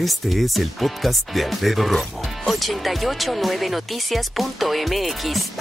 Este es el podcast de Alfredo Romo. 889noticias.mx.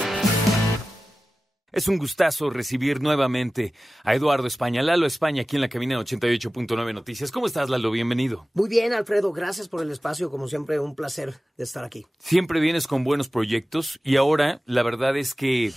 Es un gustazo recibir nuevamente a Eduardo España, Lalo España, aquí en la cabina de 88.9 Noticias. ¿Cómo estás, Lalo? Bienvenido. Muy bien, Alfredo, gracias por el espacio. Como siempre, un placer de estar aquí. Siempre vienes con buenos proyectos y ahora la verdad es que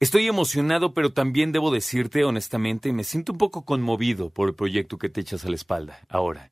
estoy emocionado, pero también debo decirte honestamente, me siento un poco conmovido por el proyecto que te echas a la espalda ahora.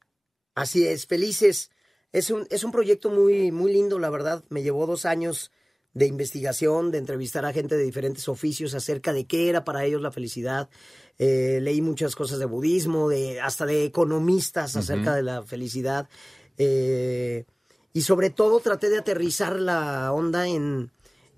Así es, felices. Es un, es un proyecto muy, muy lindo, la verdad. Me llevó dos años de investigación, de entrevistar a gente de diferentes oficios acerca de qué era para ellos la felicidad. Eh, leí muchas cosas de budismo, de, hasta de economistas acerca de la felicidad. Eh, y sobre todo traté de aterrizar la onda en,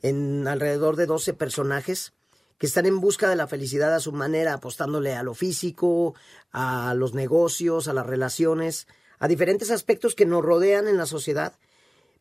en alrededor de 12 personajes que están en busca de la felicidad a su manera, apostándole a lo físico, a los negocios, a las relaciones, a diferentes aspectos que nos rodean en la sociedad,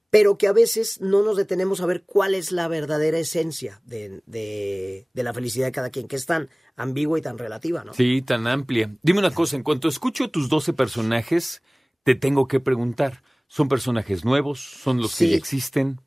pero que a veces no nos detenemos a ver cuál es la verdadera esencia de, de, de la felicidad de cada quien, que es tan ambigua y tan relativa, ¿no? Sí, tan amplia. Dime una cosa, en cuanto escucho tus 12 personajes, te tengo que preguntar, ¿son personajes nuevos? ¿Son los que ya existen?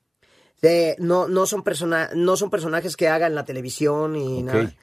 De- no, no, son persona, no son personajes que hagan la televisión y nada.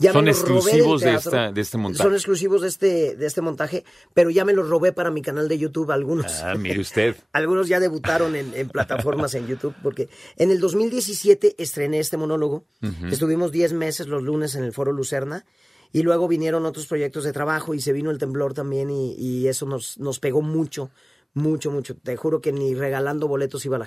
Ya Son me los robé del exclusivos de, teatro. esta, de este montaje. Son exclusivos de este, de este montaje, pero ya me los robé para mi canal de YouTube algunos. Ah, mire usted. Algunos ya debutaron en, en plataformas en YouTube, porque en el 2017 estrené este monólogo. Estuvimos 10 meses los lunes en el Foro Lucerna. Y luego vinieron otros proyectos de trabajo y se vino el temblor también y, y eso nos, nos pegó mucho, mucho, mucho. Te juro que ni regalando boletos iba la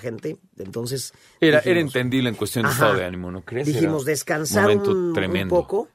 gente. Entonces... Era, dijimos- era entendible en cuestión de Ajá. estado de ánimo, ¿no crees? Dijimos descansar un, poco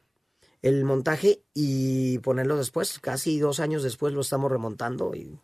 el montaje y ponerlo después. Casi dos años después lo estamos remontando y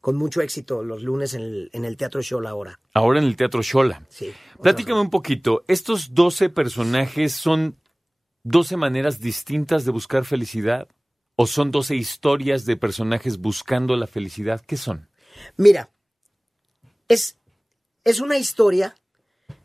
con mucho éxito los lunes en el, en el Teatro Show La Hora. Ahora en el Teatro Shola. Sí. Platícame un poquito. ¿Estos 12 personajes son 12 maneras distintas de buscar felicidad? ¿O son 12 historias de personajes buscando la felicidad? ¿Qué son? Mira, es, es una historia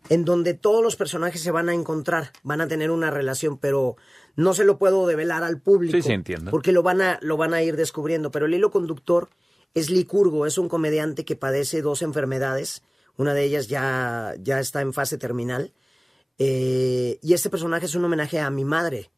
en donde todos los personajes se van a encontrar, van a tener una relación, pero no se lo puedo develar al público. Sí, sí, entiendo. Porque lo van a, lo van a ir descubriendo. Pero el hilo conductor es Licurgo, es un comediante que padece dos enfermedades. Una de ellas ya, ya está en fase terminal. Eh, y este personaje es un homenaje a mi madre.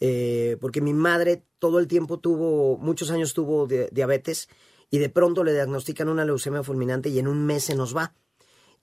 Eh, porque mi madre todo el tiempo tuvo, muchos años tuvo di- diabetes y de pronto le diagnostican una leucemia fulminante y en un mes se nos va.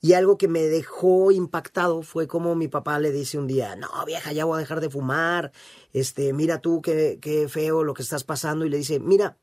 Y algo que me dejó impactado fue como mi papá le dice un día, no vieja, ya voy a dejar de fumar, este, mira tú qué, qué feo lo que estás pasando. Y le dice, mira,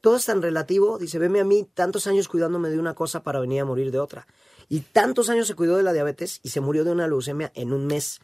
todo es tan relativo, dice, veme a mí tantos años cuidándome de una cosa para venir a morir de otra. Y tantos años se cuidó de la diabetes y se murió de una leucemia en un mes.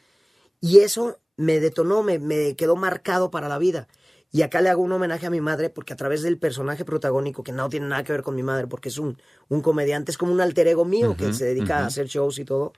Y eso me detonó, me, me quedó marcado para la vida. Y acá le hago un homenaje a mi madre porque a través del personaje protagónico, que no tiene nada que ver con mi madre, porque es un, un comediante, es como un alter ego mío que se dedica a hacer shows y todo,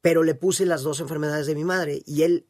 pero le puse las dos enfermedades de mi madre. Y él,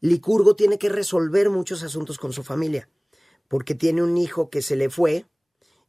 Licurgo, tiene que resolver muchos asuntos con su familia, porque tiene un hijo que se le fue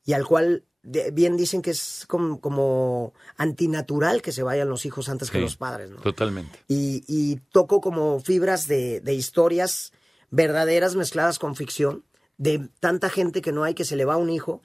y al cual de- bien dicen que es como, como antinatural que se vayan los hijos antes que los padres. ¿no? Totalmente. y, y toco como fibras de, de historias verdaderas mezcladas con ficción, de tanta gente que no hay que se le va un hijo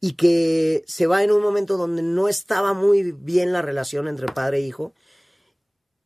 y que se va en un momento donde no estaba muy bien la relación entre padre e hijo.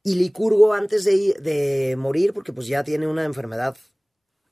Y Licurgo antes de, ir- de morir, porque pues ya tiene una enfermedad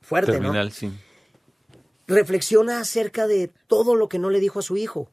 fuerte, ¿no? Sí. reflexiona acerca de todo lo que no le dijo a su hijo,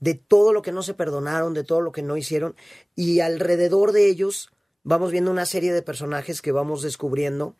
de todo lo que no se perdonaron, de todo lo que no hicieron, y alrededor de ellos vamos viendo una serie de personajes que vamos descubriendo.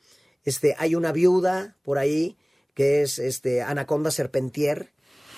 Este, hay una viuda por ahí que es este Anaconda Serpentier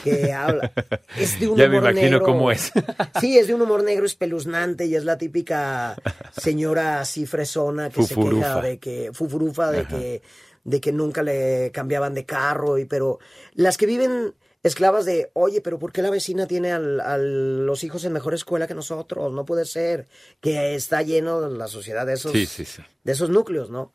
que habla es de un Ya me humor imagino negro. cómo es. Sí, es de un humor negro espeluznante y es la típica señora así fresona que se queja de que fufurufa de que de que nunca le cambiaban de carro y pero las que viven esclavas de, oye, pero ¿por qué la vecina tiene al- a los hijos en mejor escuela que nosotros? No puede ser, que está lleno la sociedad de esos, Sí, sí, sí. de esos núcleos, ¿no?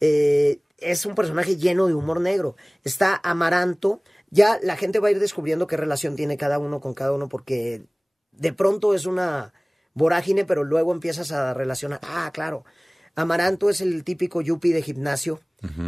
Eh, es un personaje lleno de humor negro. Está Amaranto. Ya la gente va a ir descubriendo qué relación tiene cada uno con cada uno porque de pronto es una vorágine, pero luego empiezas a relacionar. Ah, claro. Amaranto es el típico yuppie de gimnasio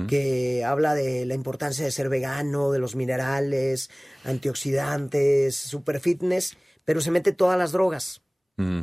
que habla de la importancia de ser vegano, de los minerales, antioxidantes, super fitness, pero se mete todas las drogas. Mm,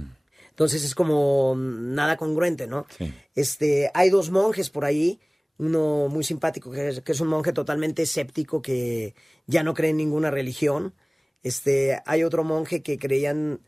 Entonces es como nada congruente, ¿no? sí. Este, hay dos monjes por ahí, uno muy simpático que es, que es un monje totalmente escéptico que ya no cree en ninguna religión. Este, hay otro monje que creían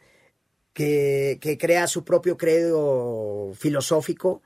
que, que crea su propio credo filosófico.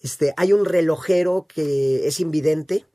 Este, hay un relojero que es invidente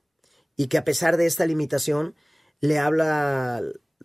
y que a pesar de esta limitación le habla,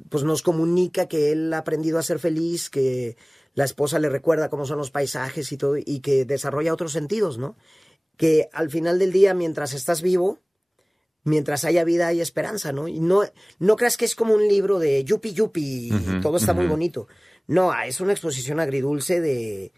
pues nos comunica que él ha aprendido a ser feliz, que la esposa le recuerda cómo son los paisajes y todo, y que desarrolla otros sentidos, ¿no? Que al final del día, mientras estás vivo, mientras haya vida hay esperanza, ¿no? Y no, no creas que es como un libro de yupi yupi y todo está muy bonito. No, es una exposición agridulce de,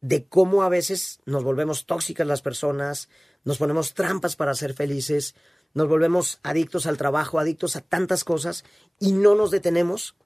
de cómo a veces nos volvemos tóxicas las personas, nos ponemos trampas para ser felices, nos volvemos adictos al trabajo, adictos a tantas cosas y no nos detenemos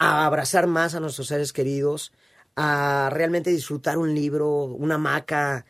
a abrazar más a nuestros seres queridos, a realmente disfrutar un libro, una hamaca,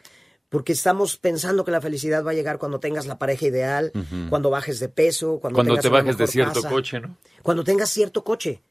porque estamos pensando que la felicidad va a llegar cuando tengas la pareja ideal, cuando bajes de peso, cuando, Cuando tengas te bajes de cierto casa, coche, ¿no? cuando tengas cierto coche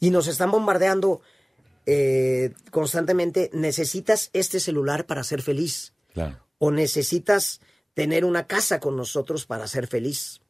y nos están bombardeando eh, constantemente, necesitas este celular para ser feliz Claro. o necesitas tener una casa con nosotros para ser feliz.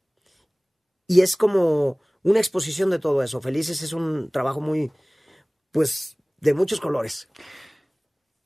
Y es como una exposición de todo eso. Felices es un trabajo muy, pues, de muchos colores.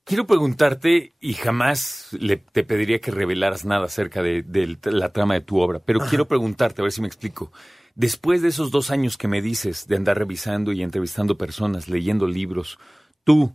Quiero preguntarte, y jamás le, te pediría que revelaras nada acerca de, de la trama de tu obra, pero quiero preguntarte, a ver si me explico. Después de esos dos años que me dices de andar revisando y entrevistando personas, leyendo libros, tú,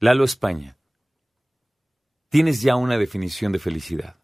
Lalo España, tienes ya una definición de felicidad.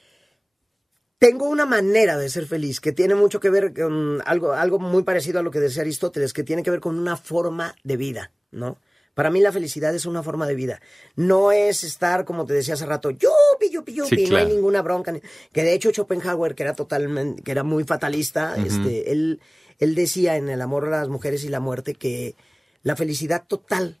Tengo una manera de ser feliz que tiene mucho que ver con algo, algo muy parecido a lo que decía Aristóteles, que tiene que ver con una forma de vida, ¿no? Para mí la felicidad es una forma de vida. No es estar, como te decía hace rato, yupi, yupi, yupi, Sí, no hay ninguna bronca. Que de hecho Schopenhauer, que era totalmente, que era muy fatalista, este, él, él decía en El amor a las mujeres y la muerte que la felicidad total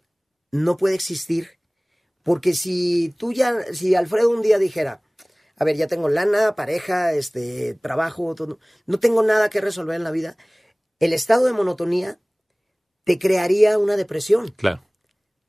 no puede existir porque si tú ya, si Alfredo un día dijera, a ver, ya tengo lana, pareja, este, trabajo, todo, no tengo nada que resolver en la vida, el estado de monotonía te crearía una depresión. Claro.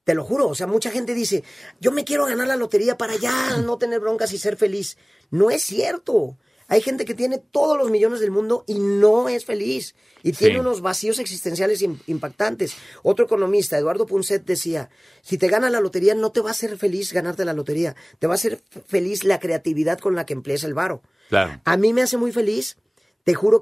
Te lo juro. O sea, mucha gente dice, yo me quiero ganar la lotería para ya no tener broncas y ser feliz. No es cierto. Hay gente que tiene todos los millones del mundo y no es feliz. Y tiene unos vacíos existenciales im- impactantes. Otro economista, Eduardo Punset, decía, si te ganas la lotería, no te va a hacer feliz ganarte la lotería. Te va a hacer feliz la creatividad con la que empleas el varo. Claro. A mí me hace muy feliz. Te juro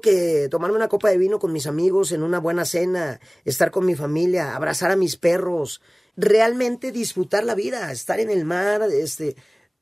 que tomarme una copa de vino con mis amigos en una buena cena, estar con mi familia, abrazar a mis perros, realmente disfrutar la vida, estar en el mar, este,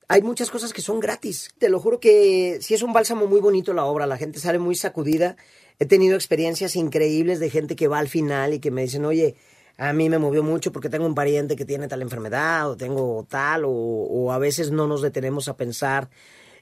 hay muchas cosas que son gratis. Te lo juro que sí es un bálsamo muy bonito la obra, la gente sale muy sacudida. He tenido experiencias increíbles de gente que va al final y que me dicen, oye, a mí me movió mucho porque tengo un pariente que tiene tal enfermedad o tengo tal o, o a veces no nos detenemos a pensar.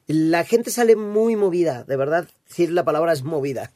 La gente sale muy movida, de verdad, sí la palabra es movida.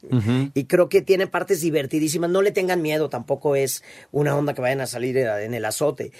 Y creo que tiene partes divertidísimas. No le tengan miedo, tampoco es una onda que vayan a salir en el azote.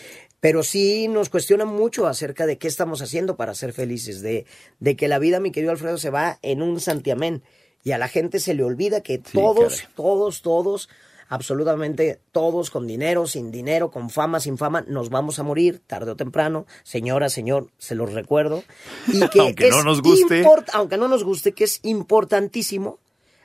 Pero sí nos cuestionan mucho acerca de qué estamos haciendo para ser felices, de, de que la vida, mi querido Alfredo, se va en un santiamén. Y a la gente se le olvida que todos, caray. todos, todos, absolutamente todos, con dinero, sin dinero, con fama, sin fama, nos vamos a morir tarde o temprano. Señora, señor, se los recuerdo. Y que Aunque no nos guste. aunque no nos guste, que es importantísimo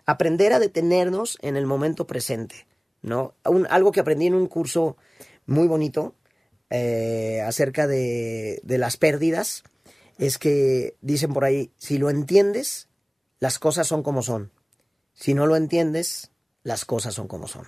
aprender a detenernos en el momento presente, ¿no? Un- algo que aprendí en un curso muy bonito eh, acerca de, de las pérdidas es que dicen por ahí, si lo entiendes, las cosas son como son. Si no lo entiendes, las cosas son como son.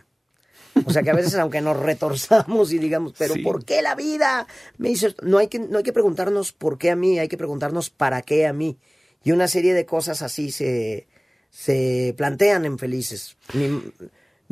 O sea que a veces, aunque nos retorzamos y digamos, pero Sí. ¿por qué la vida me hizo esto? No hay, que, no hay que preguntarnos por qué a mí, hay que preguntarnos para qué a mí. Y una serie de cosas así se, se plantean en Felices.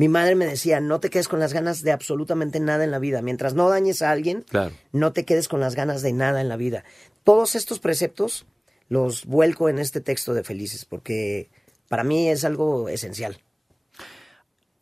Mi madre me decía, no te quedes con las ganas de absolutamente nada en la vida. Mientras no dañes a alguien, Claro. no te quedes con las ganas de nada en la vida. Todos estos preceptos los vuelco en este texto de Felices, porque para mí es algo esencial.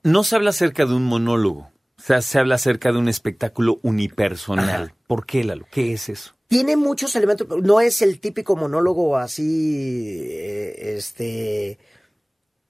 No se habla acerca de un monólogo. O sea, se habla acerca de un espectáculo unipersonal. ¿Por qué, Lalo? ¿Qué es eso? Tiene muchos elementos, no es el típico monólogo así, eh, este,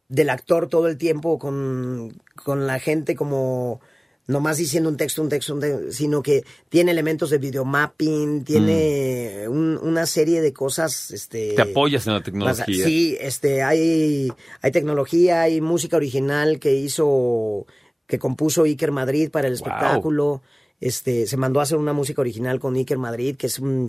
del actor todo el tiempo con, con la gente como nomás diciendo un texto, un texto, un texto, sino que tiene elementos de videomapping, tiene un- una serie de cosas, este... Mm. Te apoyas en la tecnología. Sí, este, hay, hay tecnología, hay música original que hizo, que compuso Iker Madrid para el Wow. espectáculo. Este, se mandó a hacer una música original con Iker Madrid, que es un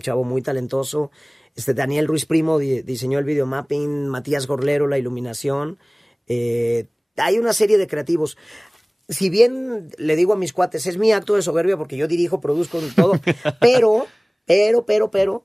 chavo muy talentoso. Este, Daniel Ruiz Primo di- diseñó el videomapping, Matías Gorlero la iluminación. Eh, hay una serie de creativos. Si bien le digo a mis cuates, es mi acto de soberbia porque yo dirijo, produzco y todo, pero, pero, pero, pero,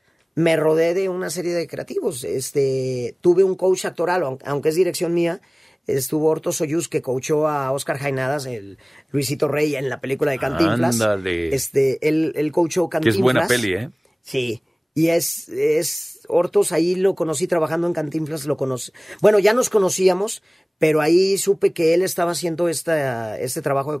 me rodeé de una serie de creativos. Este, tuve un coach actoral, aun- aunque es dirección mía. Estuvo Orto Soyuz, que coachó a Oscar Jainadas, el Luisito Rey, en la película de Cantinflas. Ándale. Este, él, él coachó que Cantinflas. es buena peli, ¿eh? Sí. Y es, es, Hortos ahí lo conocí trabajando en Cantinflas, lo conocí. Bueno, ya nos conocíamos, pero ahí supe que él estaba haciendo esta, este trabajo de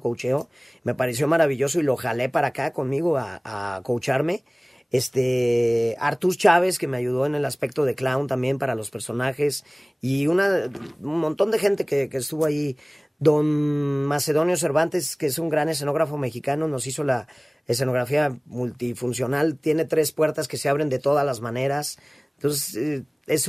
coacheo. Me pareció maravilloso y lo jalé para acá conmigo a, a coacharme. Este, Artus Chávez, que me ayudó en el aspecto de clown también para los personajes. Y una, un montón de gente que, que estuvo ahí. Don Macedonio Cervantes, que es un gran escenógrafo mexicano, nos hizo la escenografía multifuncional. Tiene tres puertas que se abren de todas las maneras. Entonces, eh, es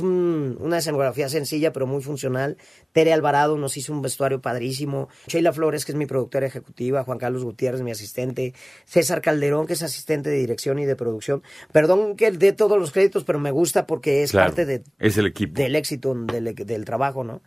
un- una escenografía sencilla, pero muy funcional. Tere Alvarado nos hizo un vestuario padrísimo. Sheila Flores, que es mi productora ejecutiva. Juan Carlos Gutiérrez, mi asistente. César Calderón, que es asistente de dirección y de producción. Perdón que dé todos los créditos, pero me gusta porque es Claro, parte de, es el equipo. del éxito del, del trabajo, ¿no?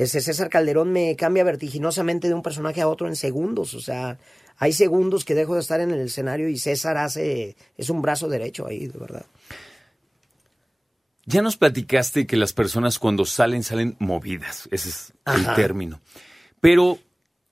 Ese César Calderón me cambia vertiginosamente de un personaje a otro en segundos, o sea, hay segundos que dejo de estar en el escenario y César hace, es un brazo derecho ahí, de verdad. Ya nos platicaste que las personas cuando salen, salen movidas. Ese es Ajá. el término. Pero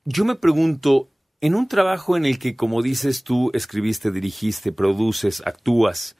yo me pregunto, en un trabajo en el que, como dices tú, escribiste, dirigiste, produces, actúas,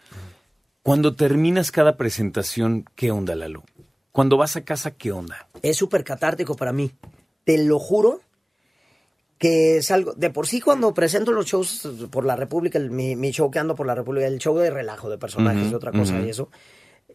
cuando terminas cada presentación, ¿qué onda, Lalo? Cuando vas a casa, ¿qué onda? Es súper catártico para mí, te lo juro que salgo, de por sí cuando presento los shows por la República, el- mi, mi show que ando por la República, el show de relajo de personajes Ujú, y otra cosa ujú. y eso,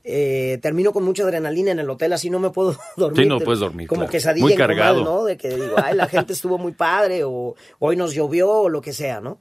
eh, termino con mucha adrenalina en el hotel, así no me puedo dormir. Sí, no puedes dormir, Como claro. quesadilla Muy en comal, cargado. ¿no? De que digo, ay, la gente estuvo muy padre, o hoy nos llovió, o lo que sea, ¿no?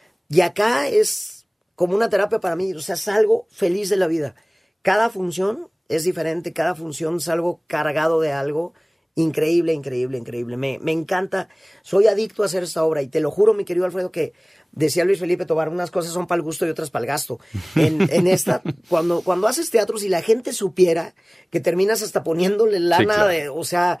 Y acá es como una terapia para mí, o sea, salgo feliz de la vida. Cada función es diferente, cada función salgo cargado de algo increíble, increíble, increíble. Me, me encanta, soy adicto a hacer esta obra y te lo juro, mi querido Alfredo, que decía Luis Felipe Tobar, unas cosas son para el gusto y otras para el gasto. En, en esta, cuando, cuando haces teatro, si la gente supiera que terminas hasta poniéndole lana, claro. de, o sea,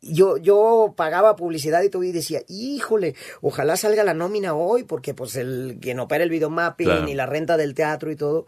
yo, yo pagaba publicidad y todo y decía, híjole, ojalá salga la nómina hoy, porque pues el quien opera el videomapping Claro. y la renta del teatro y todo.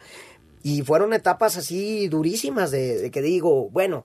Y fueron etapas así durísimas de, de que digo, bueno,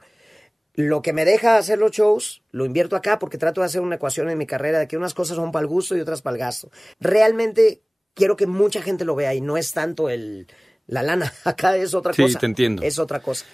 lo que me deja hacer los shows, lo invierto acá porque trato de hacer una ecuación en mi carrera de que unas cosas son para el gusto y otras para el gasto. Realmente quiero que mucha gente lo vea y no es tanto el la lana, acá es otra Sí, cosa. te entiendo. Es otra cosa.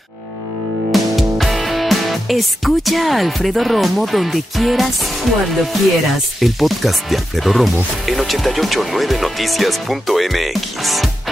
Escucha a Alfredo Romo donde quieras, cuando quieras. El podcast de Alfredo Romo en 889noticias.mx.